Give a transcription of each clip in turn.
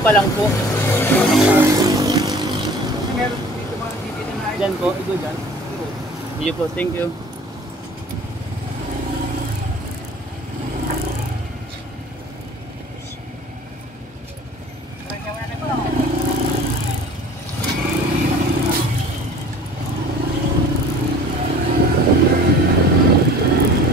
pa lang po. Diyan po, ito dyan. Sige po, thank you.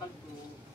local to